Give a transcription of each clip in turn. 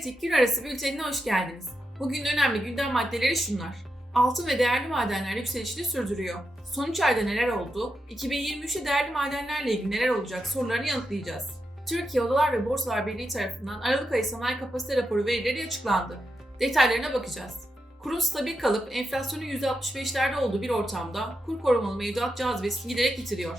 Kritik gün arası bültenine hoş geldiniz. Bugün önemli gündem maddeleri şunlar. Altın ve değerli madenler yükselişini sürdürüyor. Son 3 ayda neler oldu? 2023'te değerli madenlerle ilgili neler olacak sorularını yanıtlayacağız. Türkiye Odalar ve Borsalar Birliği tarafından Aralık ayı sanayi kapasite raporu verileri açıklandı. Detaylarına bakacağız. Kurun stabil kalıp enflasyonun %65'lerde olduğu bir ortamda kur korumalı mevduat cazibesini giderek yitiriyor.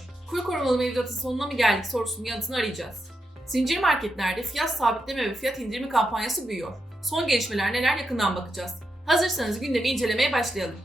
Kur korumalı mevduatın sonuna mı geldik sorusunun yanıtını arayacağız. Zincir marketlerde fiyat sabitleme ve fiyat indirimi kampanyası büyüyor. Son gelişmeler neler yakından bakacağız. Hazırsanız gündemi incelemeye başlayalım.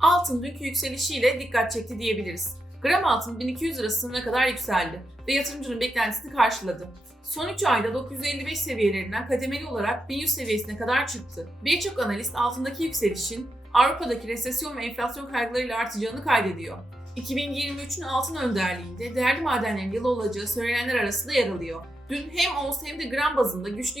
Altın dünkü yükselişiyle dikkat çekti diyebiliriz. Gram altın 1200 lira sınırına kadar yükseldi ve yatırımcının beklentisini karşıladı. Son 3 ayda 955 seviyelerinden kademeli olarak 1100 seviyesine kadar çıktı. Birçok analist altındaki yükselişin Avrupa'daki resesyon ve enflasyon kaygılarıyla artacağını kaydediyor. 2023'ün altın önderliğinde değerli madenlerin yılı olacağı söylenenler arasında yer alıyor. Dün hem ons hem de gram bazında güçlü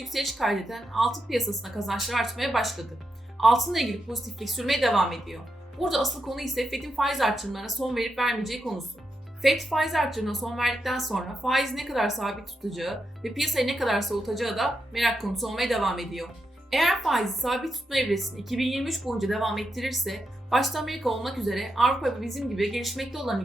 yükseliş kaydeden altın piyasasına kazançlar artmaya başladı. Altınla ilgili pozitiflik sürmeye devam ediyor. Burada asıl konu ise FED'in faiz artırımlarına son verip vermeyeceği konusu. FED faiz artırımına son verdikten sonra faiz ne kadar sabit tutacağı ve piyasayı ne kadar soğutacağı da merak konusu olmaya devam ediyor. Eğer faizi sabit tutma evresini 2023 boyunca devam ettirirse, başta Amerika olmak üzere Avrupa ve bizim gibi gelişmekte olan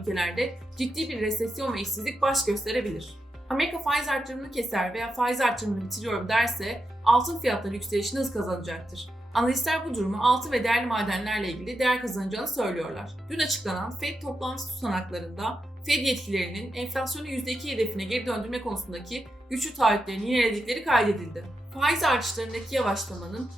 ülkelerde ciddi bir resesyon ve işsizlik baş gösterebilir. Amerika faiz artırımını keser veya faiz artırımını bitiriyorum derse altın fiyatları yükselişine hız kazanacaktır. Analistler bu durumu altın ve değerli madenlerle ilgili değer kazanacağını söylüyorlar. Dün açıklanan FED toplantısı tutanaklarında Fed yetkilerinin enflasyonu %2 hedefine geri döndürme konusundaki güçlü taahhütlerini yineledikleri kaydedildi. Faiz artışlarındaki yavaşlamanın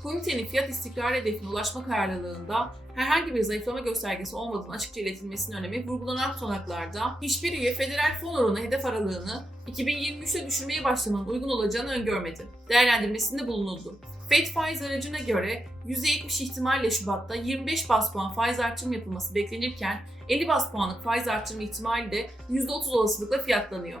komitenin fiyat istikrarı hedefine ulaşma kararlılığında herhangi bir zayıflama göstergesi olmadığını açıkça iletilmesinin önemi vurgulanan tutanaklarda hiçbir üye federal fon oranı hedef aralığını 2023'te düşürmeye başlamanın uygun olacağını öngörmedi. Değerlendirmesinde bulunuldu. Fed faiz aracına göre %70 ihtimalle Şubat'ta 25 bas puan faiz artırım yapılması beklenirken 50 bas puanlık faiz artırma ihtimali de %30 olasılıkla fiyatlanıyor.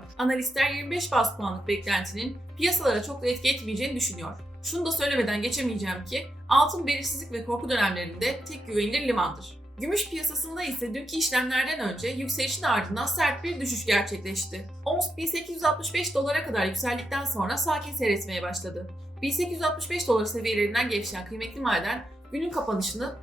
Analistler 25 bas puanlık beklentinin piyasalara çok da etki etmeyeceğini düşünüyor. Şunu da söylemeden geçemeyeceğim ki altın belirsizlik ve korku dönemlerinde tek güvenilir limandır. Gümüş piyasasında ise dünkü işlemlerden önce yükselişin ardından sert bir düşüş gerçekleşti. Ons 1865 dolara kadar yükseldikten sonra sakin seyretmeye başladı. 1865 dolar seviyelerinden gevşeyen kıymetli maden günün kapanışını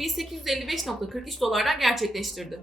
1855.43 dolardan gerçekleştirdi.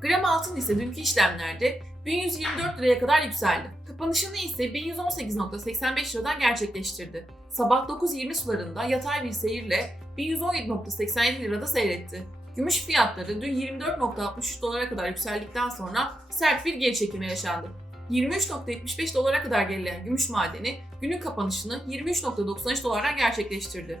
Gram altın ise dünkü işlemlerde 1124 liraya kadar yükseldi. Kapanışını ise 1118.85 liradan gerçekleştirdi. Sabah 9.20 sularında yatay bir seyirle 1117.87 lirada seyretti. Gümüş fiyatları dün 24.63 dolara kadar yükseldikten sonra sert bir geri çekilme yaşandı. 23.75 dolara kadar gerileyen gümüş madeni günün kapanışını 23.93 dolardan gerçekleştirdi.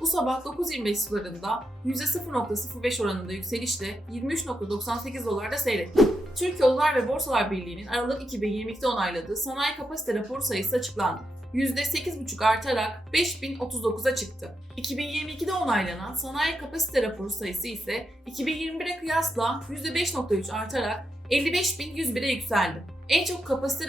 Bu sabah 9.25 sularında %0.05 oranında yükselişle 23.98 dolarda seyretti. Türkiye Odalar ve Borsalar Birliği'nin Aralık 2022'de onayladığı sanayi kapasite raporu sayısı açıklandı. %8,5 artarak 5039'a çıktı. 2022'de onaylanan sanayi kapasite raporu sayısı ise 2021'e kıyasla %5,3 artarak 55.101'e yükseldi. En çok kapasite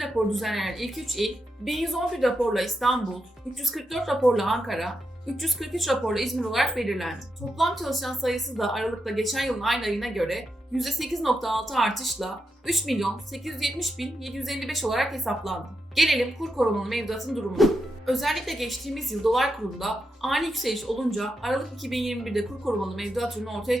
raporu düzenlenen ilk 3 il, 1111 raporla İstanbul, 344 raporla Ankara, 343 raporla İzmir olarak belirlendi. Toplam çalışan sayısı da Aralık'ta geçen yılın aynı ayına göre %8.6 artışla 3 milyon 870 bin 755 olarak hesaplandı. Gelelim kur korumalı mevduatın durumuna. Özellikle geçtiğimiz yıl dolar kurunda ani yükseliş olunca Aralık 2021'de kur korumalı mevduat ürünü ortaya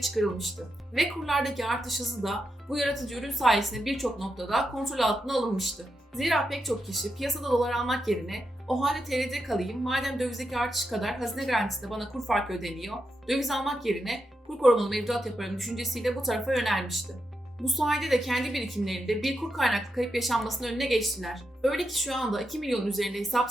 çıkarılmıştı. Ve kurlardaki artış hızı da bu yaratıcı ürün sayesinde birçok noktada kontrol altına alınmıştı. Zira pek çok kişi piyasada dolar almak yerine o halde TL'de kalayım madem dövizdeki artış kadar hazine garantisinde bana kur farkı ödeniyor, döviz almak yerine kur korumalı mevduat yaparım düşüncesiyle bu tarafa yönelmişti. Bu sayede de kendi birikimlerinde bir kur kaynaklı kayıp yaşanmasının önüne geçtiler. Öyle ki şu anda 2 milyon üzerinde hesap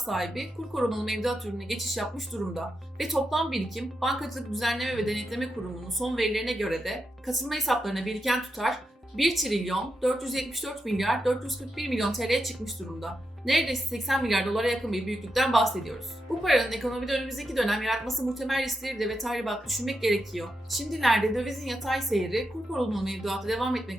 sahibi kur korumalı mevduat ürününe geçiş yapmış durumda. Ve toplam birikim Bankacılık Düzenleme ve Denetleme Kurumu'nun son verilerine göre de katılma hesaplarına biriken tutar 1 trilyon 474 milyar 441 milyon TL'ye çıkmış durumda. Neredeyse 80 milyar dolara yakın bir büyüklükten bahsediyoruz. Bu paranın ekonomide önümüzdeki dönem yaratması muhtemel riskleri de ve tahribat düşünmek gerekiyor. Şimdilerde dövizin yatay seyri, kur korumalı mevduata devam etme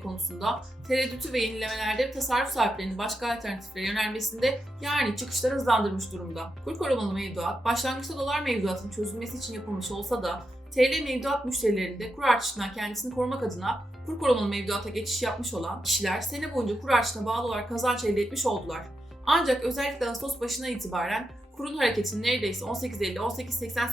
konusunda tereddütü ve yenilemelerde tasarruf sahiplerinin başka alternatiflere yönelmesinde yani çıkışları hızlandırmış durumda. Kur korumalı mevduat, başlangıçta dolar mevduatın çözülmesi için yapılmış olsa da TL mevduat müşterilerinde kur artışından kendisini korumak adına kur korumalı mevduata geçiş yapmış olan kişiler sene boyunca kur artışına bağlı olarak kazanç elde etmiş oldular. Ancak özellikle Ağustos başına itibaren kurun hareketinin neredeyse 18.50-18.80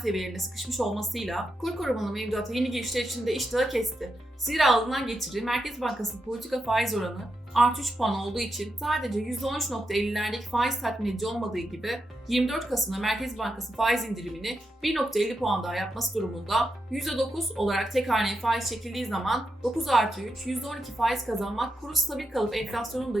seviyelerinde sıkışmış olmasıyla kur korumalı mevduata yeni girişler için de iştahı kesti. Zira alınan getiri Merkez Bankası politika faiz oranı artı 3 puan olduğu için sadece %13.50'lerdeki faiz tatmin edici olmadığı gibi 24 Kasım'da Merkez Bankası faiz indirimini 1.50 puan daha yapması durumunda %9 olarak tek haneli faiz çekildiği zaman 9 artı 3, %12 faiz kazanmak kuru stabil kalıp enflasyonun da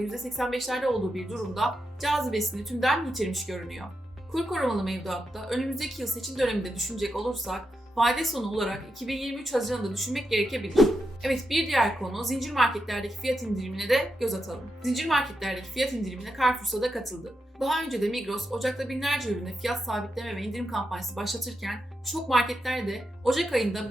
%85'lerde olduğu bir durumda cazibesini tümden yitirmiş görünüyor. Kur korumalı mevduatta önümüzdeki yıl seçim döneminde düşünecek olursak vade sonu olarak 2023 Haziran'da düşünmek gerekebilir. Evet bir diğer konu zincir marketlerdeki fiyat indirimine de göz atalım. Zincir marketlerdeki fiyat indirimine Carrefour'sa da katıldı. Daha önce de Migros, Ocak'ta binlerce ürüne fiyat sabitleme ve indirim kampanyası başlatırken şok marketler de Ocak ayında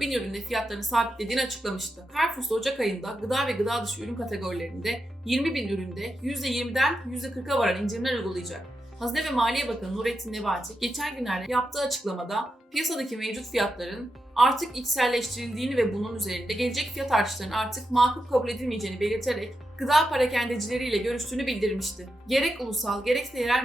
1000 üründe fiyatlarını sabitlediğini açıklamıştı. Carrefour'sa Ocak ayında gıda ve gıda dışı ürün kategorilerinde 20 bin üründe %20'den %40'a varan indirimler uygulayacak. Hazine ve Maliye Bakanı Nurettin Nebati geçen günlerde yaptığı açıklamada piyasadaki mevcut fiyatların artık içselleştirildiğini ve bunun üzerinde gelecek fiyat artışlarının artık makul kabul edilmeyeceğini belirterek gıda parakendecileriyle görüştüğünü bildirmişti. Gerek ulusal gerekse yerel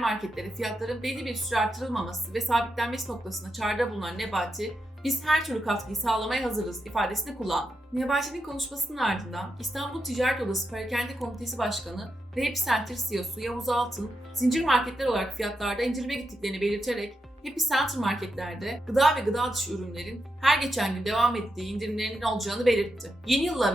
marketlere fiyatların belli bir süre artırılmaması ve sabitlenmesi noktasında çağrıda bulunan Nebati, biz her türlü katkıyı sağlamaya hazırız ifadesini kullandı. Nebati'nin konuşmasının ardından İstanbul Ticaret Odası Parakende Komitesi Başkanı ve Epicenter CEO'su Yavuz Altın, zincir marketler olarak fiyatlarda indirime gittiklerini belirterek Epicenter marketlerde gıda ve gıda dışı ürünlerin her geçen gün devam ettiği indirimlerinin olacağını belirtti. Yeni yılla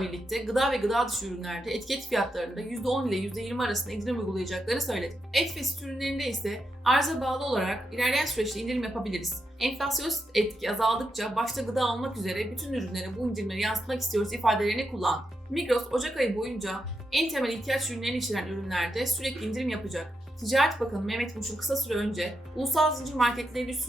birlikte gıda ve gıda dışı ürünlerde etiket fiyatlarında %10 ile %20 arasında indirim uygulayacaklarını söyledi. Et ve süt ürünlerinde ise arıza bağlı olarak ilerleyen süreçte indirim yapabiliriz. Enflasyonist etki azaldıkça başta gıda olmak üzere bütün ürünlere bu indirimleri yansıtmak istiyoruz ifadelerini kullandı. Migros Ocak ayı boyunca en temel ihtiyaç ürünlerini içeren ürünlerde sürekli indirim yapacak. Ticaret Bakanı Mehmet Muş'un kısa süre önce ulusal zincir marketlerin üst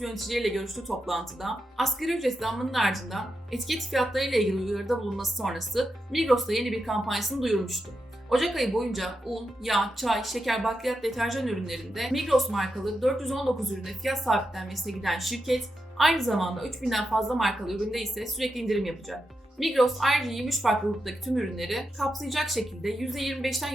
yöneticileriyle görüştüğü toplantıda asgari ücret zammının ardından etiket fiyatları ile ilgili uyarıda bulunması sonrası Migros'ta yeni bir kampanyasını duyurmuştu. Ocak ayı boyunca un, yağ, çay, şeker, bakliyat, deterjan ürünlerinde Migros markalı 419 üründe fiyat sabitlenmesine giden şirket aynı zamanda 3000'den fazla markalı üründe ise sürekli indirim yapacak. Migros ayrıca 23 farklı gruptaki tüm ürünleri kapsayacak şekilde %25'ten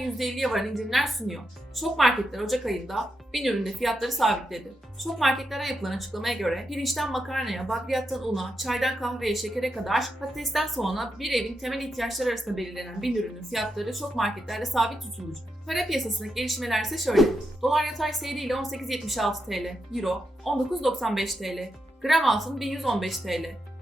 %50'ye varan indirimler sunuyor. Şok marketler Ocak ayında 1000 üründe fiyatları sabitledi. Şok marketlerden yapılan açıklamaya göre pirinçten makarnaya, bakliyattan una, çaydan kahveye, şekere kadar patatesten soğana bir evin temel ihtiyaçları arasında belirlenen 1000 ürünün fiyatları şok marketlerde sabit tutulacak. Para piyasasındaki gelişmeler ise şöyle. Dolar yatay seyriyle 18.76 TL, Euro 19.95 TL, gram altın 1115 TL,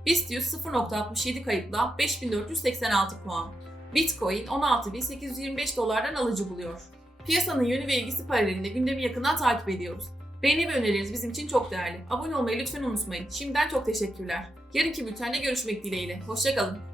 BIST 100 0.67 kayıpla 5486 puan. Bitcoin 16.825 dolardan alıcı buluyor. Piyasanın yönü ve ilgisi paralelinde gündemi yakından takip ediyoruz. Beğeni ve önerileriniz bizim için çok değerli. Abone olmayı lütfen unutmayın. Şimdiden çok teşekkürler. Yarınki bültende görüşmek dileğiyle. Hoşçakalın.